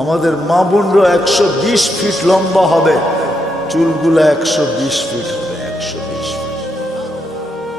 আমাদের মা বোনরা একশো বিশ ফিট লম্বা হবে, চুলগুলো একশো বিশ ফিট হবে, একশো বিশ ফিট।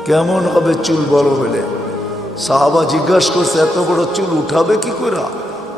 কেমন হবে চুল বড় হলে? সাহাবা জিজ্ঞাসা করছে, এত বড় চুল উঠাবে কি করে?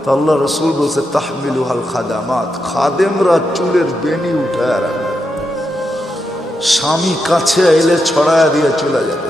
তা আল্লাহ রসুল বলছে, তাহমিলু হাল খাদামাত। খাদেমরা চুলের বেনি উঠায় রাখবে স্বামী কাছে এলে ছড়ায় দিয়ে চলে যাবে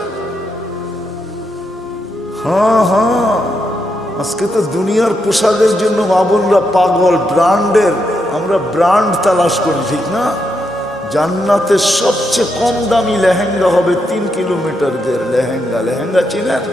হ্যাঁ হ্যাঁ। আজকে তো দুনিয়ার পোশাকের জন্য মাবনরা পাগল, ব্র্যান্ডের। আমরা ব্র্যান্ড তালাশ করি, ঠিক না? জান্নাতের সবচেয়ে কম দামি লেহেঙ্গা হবে তিন কিলোমিটার ঘের লেহেঙ্গা। লেহেঙ্গা চিনেন?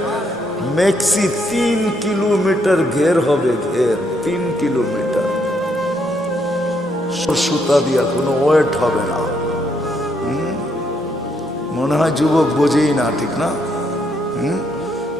মেক্সি তিন কিলোমিটার ঘের হবে ঘের, তিন কিলোমিটার। সুতা দিয়া কোনো ওয়েট হবে না? মনে হয় যুবক বোঝেই না, ঠিক না? হুম?